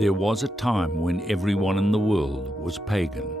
There was a time when everyone in the world was pagan,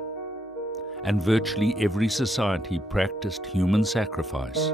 and virtually every society practiced human sacrifice,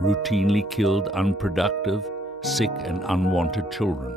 routinely killed unproductive, sick, and unwanted children,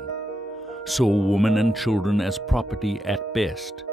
saw women and children as property at best,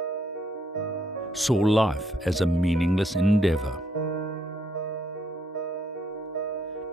saw life as a meaningless endeavor.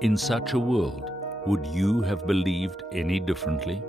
In such a world, would you have believed any differently?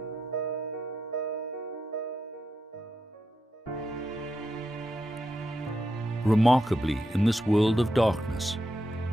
Remarkably, in this world of darkness,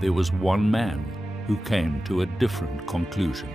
there was one man who came to a different conclusion.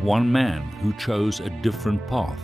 One man who chose a different path,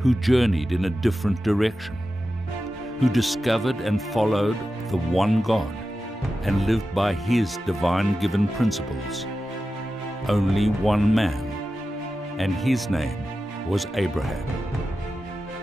who journeyed in a different direction, who discovered and followed the one God and lived by his divine given principles. Only one man, and his name was Abraham.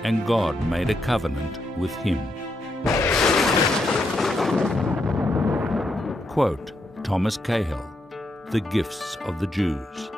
And God made a covenant with him. Quote Thomas Cahill, The Gifts of the Jews.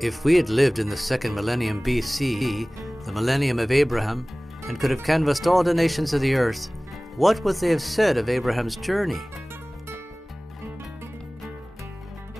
If we had lived in the second millennium BCE, the millennium of Abraham, and could have canvassed all the nations of the earth, what would they have said of Abraham's journey?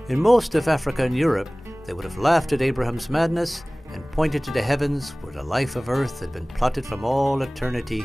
In most of Africa and Europe, they would have laughed at Abraham's madness and pointed to the heavens where the life of earth had been plotted from all eternity,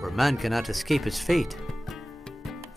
where man cannot escape his fate.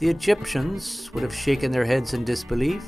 The Egyptians would have shaken their heads in disbelief.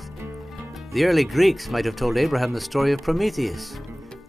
The early Greeks might have told Abraham the story of Prometheus.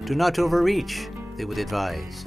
Do not overreach, they would advise.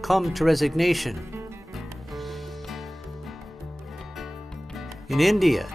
Come to resignation. In India,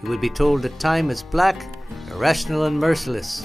he would be told that time is black, irrational, and merciless.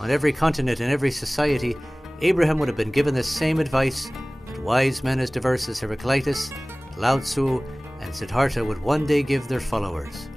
On every continent and every society, Abraham would have been given the same advice that wise men as diverse as Heraclitus, Lao Tzu, and Siddhartha would one day give their followers.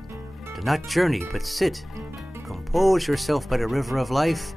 Do not journey, but sit. Compose yourself by the river of life.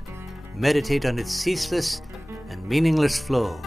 Meditate on its ceaseless and meaningless flow.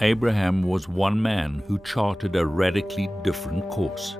Abraham was one man who charted a radically different course,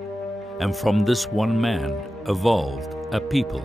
and from this one man evolved a people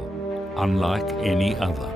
unlike any other.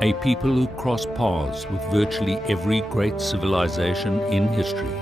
A people who cross paths with virtually every great civilization in history.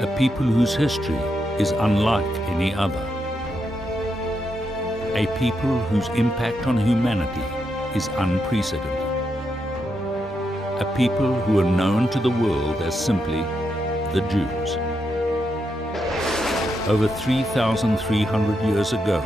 A people whose history is unlike any other. A people whose impact on humanity is unprecedented. A people who are known to the world as simply the Jews. Over 3,300 years ago,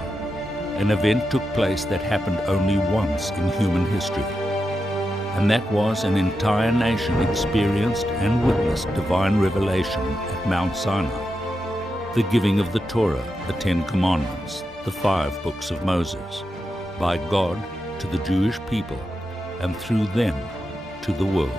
an event took place that happened only once in human history. And that was an entire nation experienced and witnessed divine revelation at Mount Sinai. The giving of the Torah, the Ten Commandments, the five books of Moses, by God to the Jewish people, and through them to the world.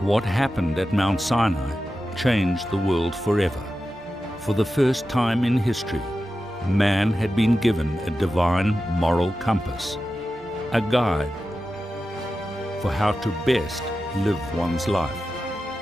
What happened at Mount Sinai changed the world forever. For the first time in history, man had been given a divine moral compass, a guide for how to best live one's life,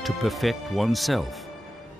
to perfect oneself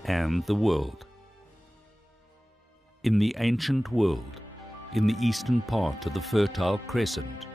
and the world. In the ancient world, in the eastern part of the Fertile Crescent,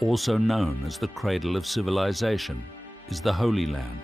also known as the cradle of civilization, is the Holy Land,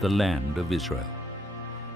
the land of Israel.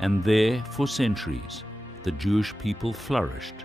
And there, for centuries, the Jewish people flourished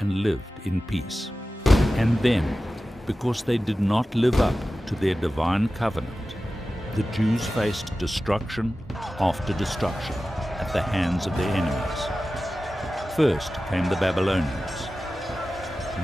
and lived in peace. And then, because they did not live up to their divine covenant, the Jews faced destruction after destruction at the hands of their enemies. First came the Babylonians,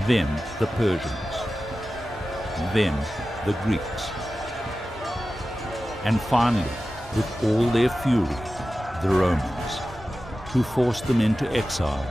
then the Persians, then the Greeks, and finally, with all their fury, the Romans, who forced them into exile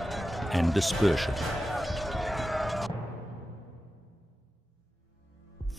and dispersion.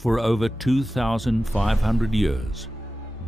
For over 2,500 years,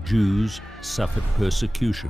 Jews suffered persecution.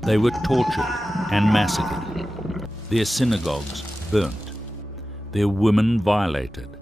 They were tortured and massacred. Their synagogues burnt, their women violated,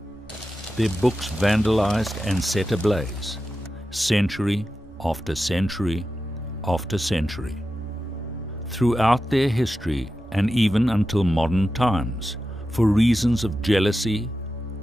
their books vandalized and set ablaze, century after century after century. Throughout their history, and even until modern times, for reasons of jealousy,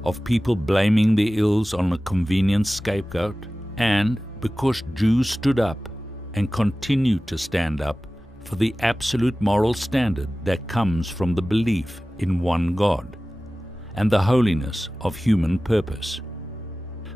of people blaming the ills on a convenient scapegoat, and because Jews stood up and continue to stand up for the absolute moral standard that comes from the belief in one God and the holiness of human purpose.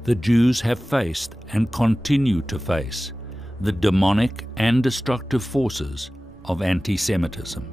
The Jews have faced and continue to face the demonic and destructive forces of anti Semitism.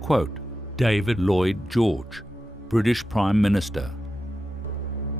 Quote David Lloyd George, British Prime Minister.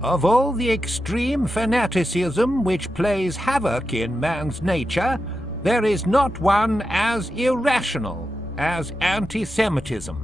Of all the extreme fanaticism which plays havoc in man's nature, there is not one as irrational as anti Semitism.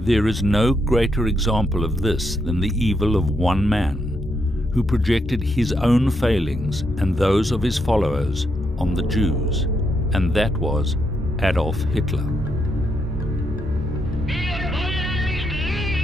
There is no greater example of this than the evil of one man, who projected his own failings and those of his followers on the Jews, and that was Adolf Hitler.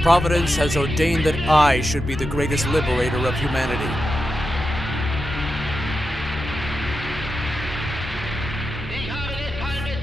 Providence has ordained that I should be the greatest liberator of humanity.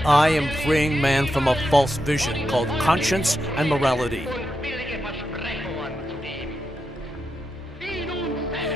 I am freeing man from a false vision called conscience and morality.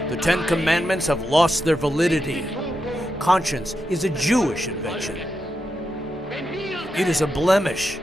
The Ten Commandments have lost their validity. Conscience is a Jewish invention. It is a blemish.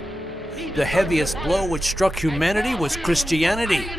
The heaviest blow which struck humanity was Christianity.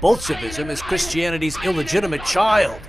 Bolshevism is Christianity's illegitimate child.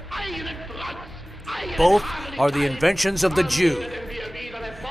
Both are the inventions of the Jew.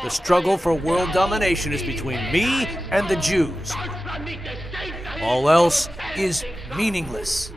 The struggle for world domination is between me and the Jews. All else is meaningless.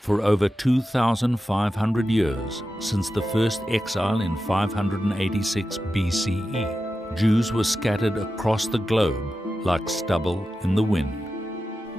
For over 2,500 years, since the first exile in 586 BCE, Jews were scattered across the globe like stubble in the wind.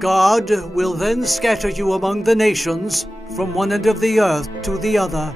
God will then scatter you among the nations from one end of the earth to the other.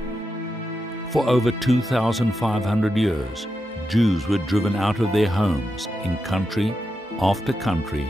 For over 2,500 years, Jews were driven out of their homes in country after country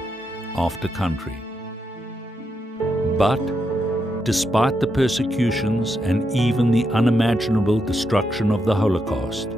after country. But, despite the persecutions and even the unimaginable destruction of the Holocaust,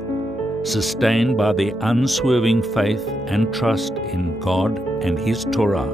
sustained by their unswerving faith and trust in God and His Torah,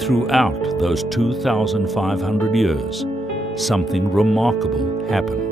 throughout those 2,500 years, something remarkable happened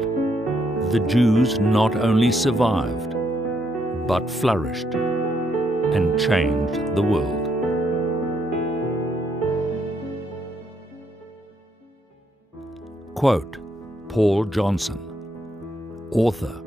the Jews not only survived, but flourished and changed the world. Quote Paul Johnson, author,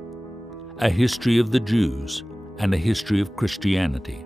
A History of the Jews and a History of Christianity.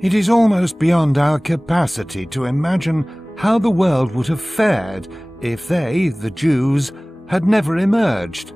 It is almost beyond our capacity to imagine how the world would have fared if they, the Jews, had never emerged.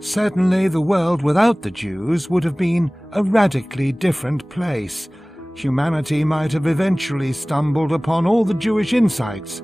Certainly, the world without the Jews would have been a radically different place. Humanity might have eventually stumbled upon all the Jewish insights,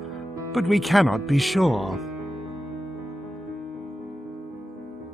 but we cannot be sure.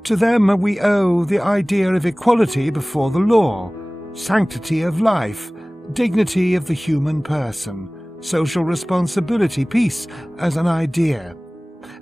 To them we owe the idea of equality before the law, sanctity of life, dignity of the human person, social responsibility, peace as an idea,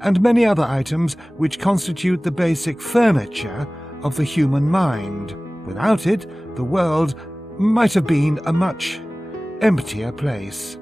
and many other items which constitute the basic furniture of the human mind. Without it, the world might have been a much emptier place.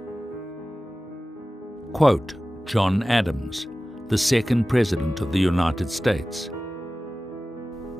Quote John Adams, the second President of the United States.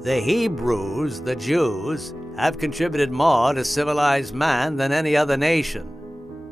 The Hebrews, the Jews, have contributed more to civilized man than any other nation.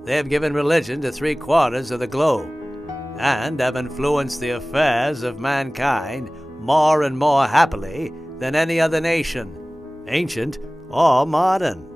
They have given religion to three quarters of the globe and have influenced the affairs of mankind more and more happily than any other nation, ancient or modern.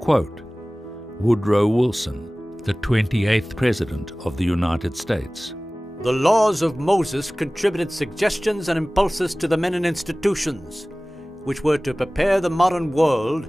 Quote Woodrow Wilson, the 28th President of the United States. The laws of Moses contributed suggestions and impulses to the men and institutions, which were to prepare the modern world,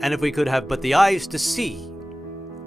and if we could have but the eyes to see,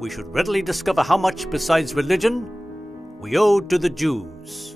we should readily discover how much besides religion we owe to the Jews.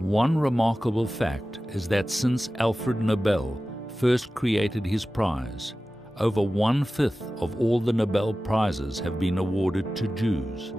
One remarkable fact is that since Alfred Nobel first created his prize, over one fifth of all the Nobel Prizes have been awarded to Jews.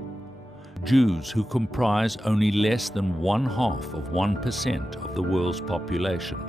Jews who comprise only less than one half of 1% of the world's population,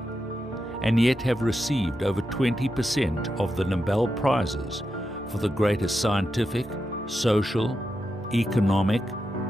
and yet have received over 20% of the Nobel Prizes for the greatest scientific, social, economic,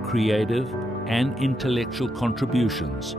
creative, and intellectual contributions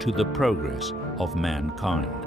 to the progress of mankind.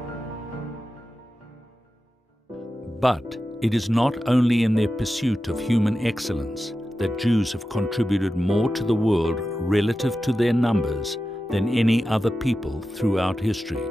But it is not only in their pursuit of human excellence that Jews have contributed more to the world relative to their numbers than any other people throughout history.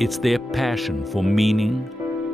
It's their passion for meaning,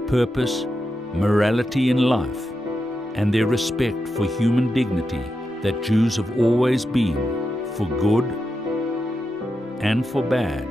purpose, morality in life, and their respect for human dignity that Jews have always been, for good and for bad,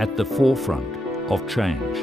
at the forefront of change.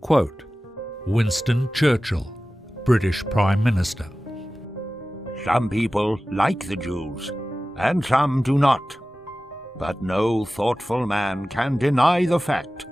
Quote, Winston Churchill, British Prime Minister. Some people like the Jews, and some do not. But no thoughtful man can deny the fact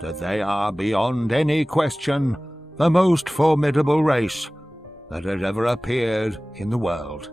that they are beyond any question the most formidable race that has ever appeared in the world.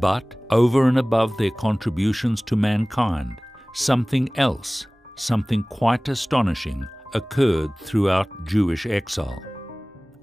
But over and above their contributions to mankind, something else, something quite astonishing, occurred throughout Jewish exile.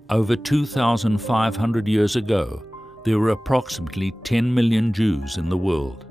Over 2,500 years ago, there were approximately 10 million Jews in the world.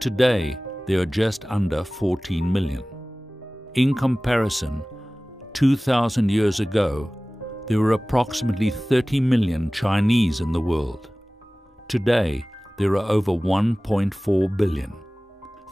Today, there are just under 14 million. In comparison, 2,000 years ago, there were approximately 30 million Chinese in the world. Today, there are over 1.4 billion.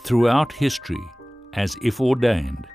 Throughout history, as if ordained,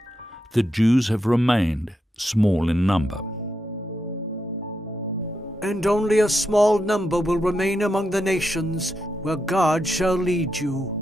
the Jews have remained small in number. And only a small number will remain among the nations where God shall lead you.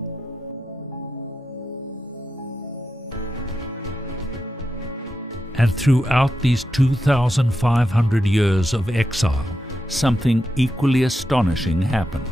And throughout these 2,500 years of exile, something equally astonishing happened.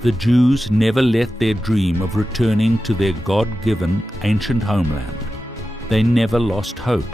The Jews never let their dream of returning to their God given ancient homeland. They never lost hope.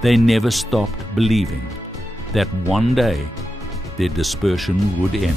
They never stopped believing that one day their dispersion would end.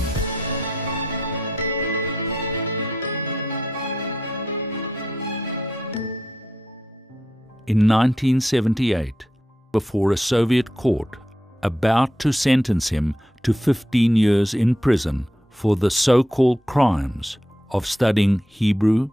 In 1978, before a Soviet court about to sentence him to 15 years in prison for the so called crimes of studying Hebrew,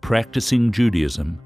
practicing Judaism,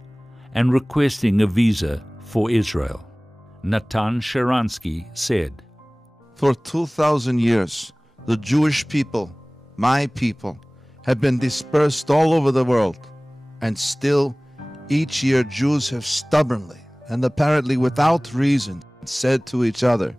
and requesting a visa for Israel. Natan Sharansky said, For 2,000 years, the Jewish people, my people, have been dispersed all over the world, and still, each year, Jews have stubbornly and apparently without reason said to each other,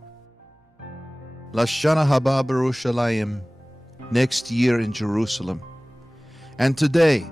Lashana haba Yerushalayim, next year in Jerusalem. And today,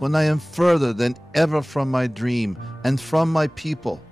when I am further than ever from my dream and from my people,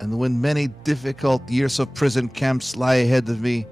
and when many difficult years of prison camps lie ahead of me,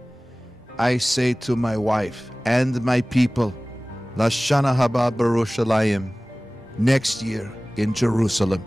I say to my wife and my people, Lashana haba Yerushalayim, next year in Jerusalem.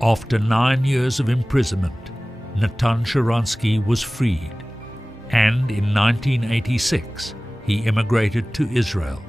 After nine years of imprisonment, Natan Sharansky was freed, and in 1986 he immigrated to Israel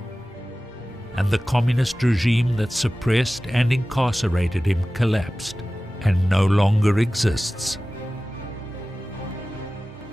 and the communist regime that suppressed and incarcerated him collapsed and no longer exists.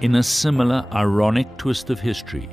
In a similar ironic twist of history,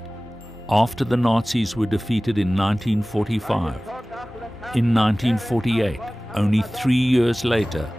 after the Nazis were defeated in 1945, in 1948, only three years later,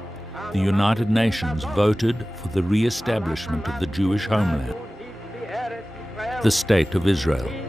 the United Nations voted for the re establishment of the Jewish homeland, the State of Israel.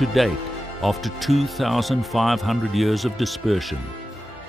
To date, after 2,500 years of dispersion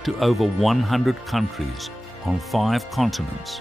to over 100 countries on five continents,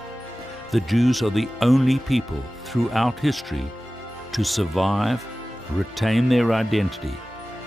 the Jews are the only people throughout history to survive, retain their identity,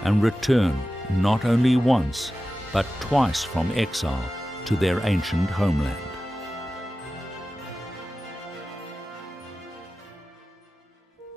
and return not only once, but twice from exile to their ancient homeland.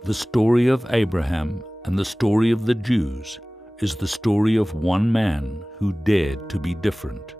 The story of Abraham and the story of the Jews is the story of one man who dared to be different,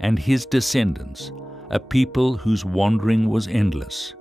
and his descendants, a people whose wandering was endless,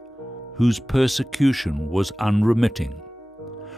whose persecution was unremitting,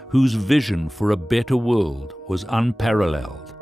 whose vision for a better world was unparalleled,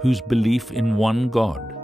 whose belief in one God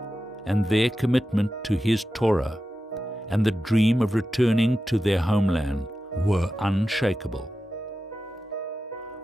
and their commitment to His Torah and the dream of returning to their homeland were unshakable.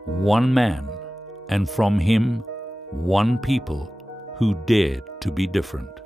One man, and from him one people who dared to be different.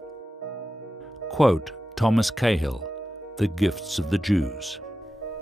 Quote Thomas Cahill, The Gifts of the Jews.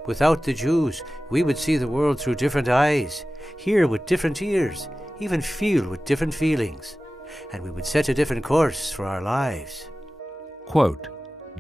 Without the Jews, we would see the world through different eyes, hear with different ears, even feel with different feelings, and we would set a different course for our lives. Quote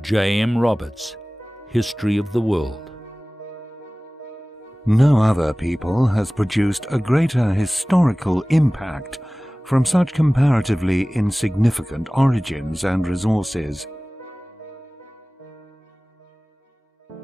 J. M. Roberts, History of the World. No other people has produced a greater historical impact from such comparatively insignificant origins and resources.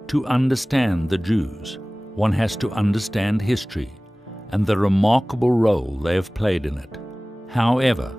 To understand the Jews, one has to understand history and the remarkable role they have played in it. However,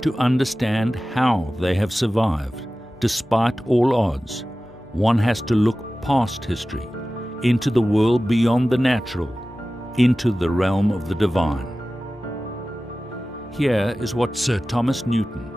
to understand how they have survived, despite all odds, one has to look past history into the world beyond the natural, into the realm of the divine. Here is what Sir Thomas Newton,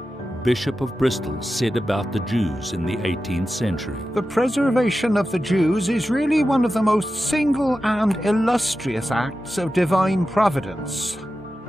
Bishop of Bristol, said about the Jews in the 18th century. The preservation of the Jews is really one of the most single and illustrious acts of divine providence.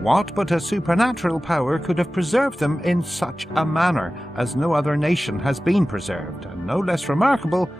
What but a supernatural power could have preserved them in such a manner as no other nation has been preserved, and no less remarkable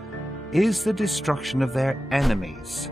is the destruction of their enemies.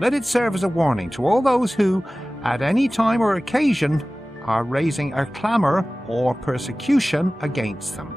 Let it serve as a warning to all those who, at any time or occasion, are raising a clamour or persecution against them.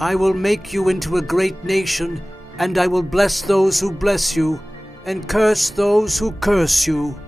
I will make you into a great nation, and I will bless those who bless you, and curse those who curse you.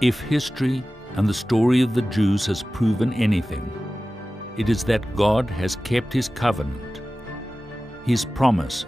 If history and the story of the Jews has proven anything, it is that God has kept his covenant, his promise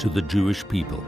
to the Jewish people.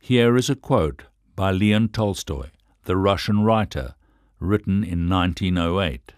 Here is a quote by Leon Tolstoy, the Russian writer, written in 1908.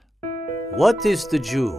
What is the Jew?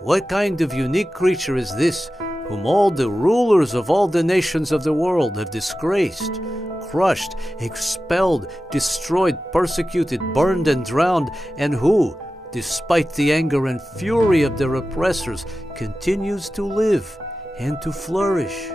What kind of unique creature is this whom all the rulers of all the nations of the world have disgraced, crushed, expelled, destroyed, persecuted, burned, and drowned, and who, despite the anger and fury of their oppressors, continues to live and to flourish?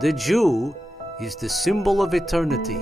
The Jew is the symbol of eternity.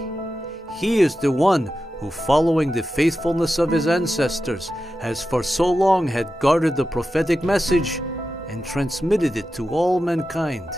He is the one who, following the faithfulness of his ancestors, has for so long had guarded the prophetic message and transmitted it to all mankind.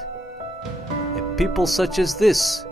A people such as this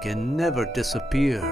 can never disappear.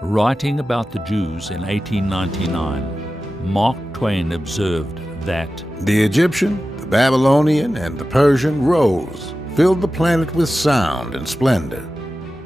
Writing about the Jews in 1899, Mark Twain observed that The Egyptian, the Babylonian, and the Persian rose, filled the planet with sound and splendor,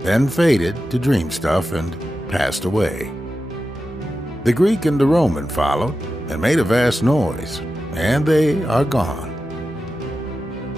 then faded to dream stuff and passed away. The Greek and the Roman followed and made a vast noise, and they are gone.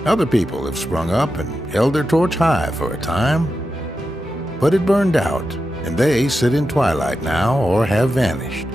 Other people have sprung up and held their torch high for a time, but it burned out, and they sit in twilight now or have vanished.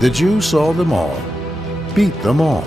The Jew saw them all, beat them all,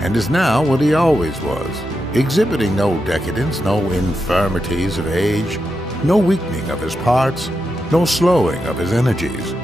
and is now what he always was, exhibiting no decadence, no infirmities of age, no weakening of his parts, no slowing of his energies,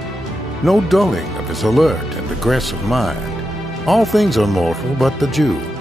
no dulling of his alert and aggressive mind. All things are mortal but the Jew.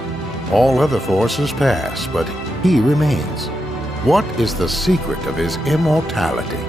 All other forces pass, but he remains. What is the secret of his immortality?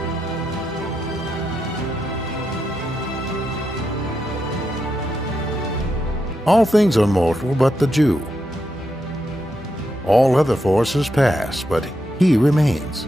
All things are mortal but the Jew. All other forces pass, but he remains.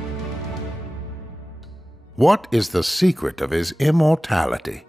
What is the secret of his immortality?